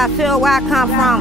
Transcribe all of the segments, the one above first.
I feel where I come from.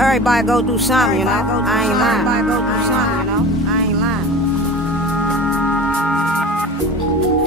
Everybody go through something, you know. I ain't lying. Everybody go through something, you know. I ain't lying.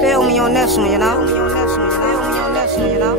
Feel me on this one, you know. Feel me on this one, you know.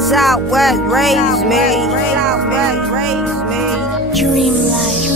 Southwest raised me. Southwest raised me. Dream life.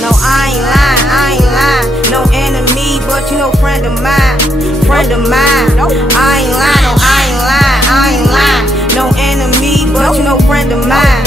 No, I ain't lying, I ain't lying. No enemy, but you know, friend of mine. Friend of mine. I ain't lying, no, I ain't lying, I ain't lying. No enemy, but you know, friend of mine.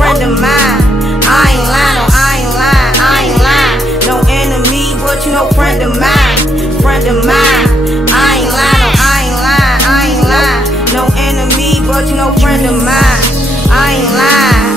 Friend of mine. I ain't lying, no, I ain't lying, I ain't lying. No enemy, but you know, friend of mine. Friend of mine. I ain't lying, no, I ain't lying, I ain't lying. No enemy, but you know, friend of mine. I ain't lying.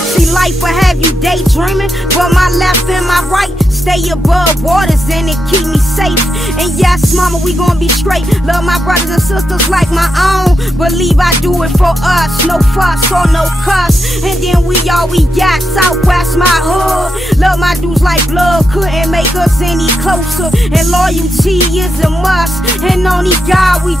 See, life will have you daydreaming, but my left and my right stay above waters and it keep me safe. And yes, mama, we gon' be straight. Love my brothers and sisters like my own. Believe I do it for us, no fuss or no cuss. And then we all we got, Southwest my hood. Love my dudes like blood, couldn't make us any closer. And loyalty is a must, and only God we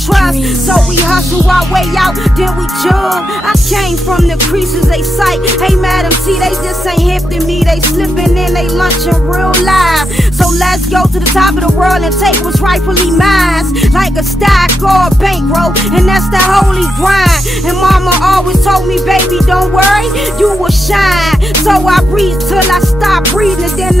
trust. So we hustle our way out, then we jump. I came from the creases they sight. Hey, Madame T, they just ain't hip to me. They slipping in they lunching real live. So let's go to the top of the world and take what's rightfully mine. Like a stock or a bankroll, and that's the holy grind. And mama always told me, baby, don't worry, you will shine. So I breathe till I stop breathing, then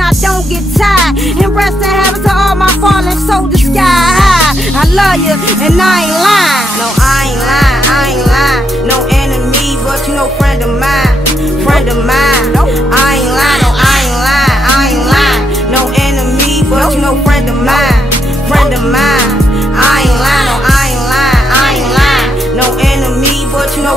I don't get tired. And rest in heaven to all my fallen soldiers sky high. I love you, and I ain't lying. No, I ain't lying, I ain't lying. No enemy, but you know, friend of mine.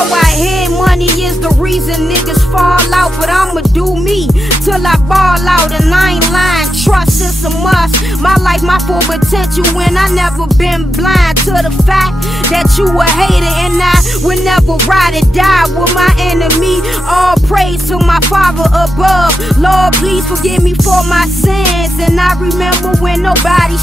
So I hear money is the reason niggas fall out, but I'ma do me till I ball out and I ain't lying. Trust is a must. My life, my full potential, and I never been blind to the fact that you a hater and I would never ride or die with my enemy. All praise to my Father above. Lord, please forgive me for my sins. And I remember when nobody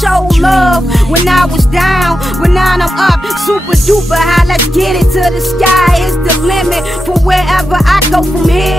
showed love when I was down, when now I'm up, super duper high. Let's get it to the sky. It's the limit for wherever I go from here.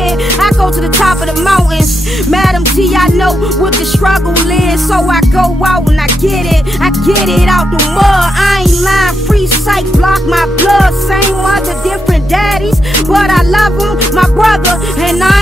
Go to the top of the mountains. Madame T, I know what the struggle is, so I go out and I get it. I get it out the mud. I ain't lying. Free Sike block my blood. Same mother, different daddies, but I love him, my brother, and I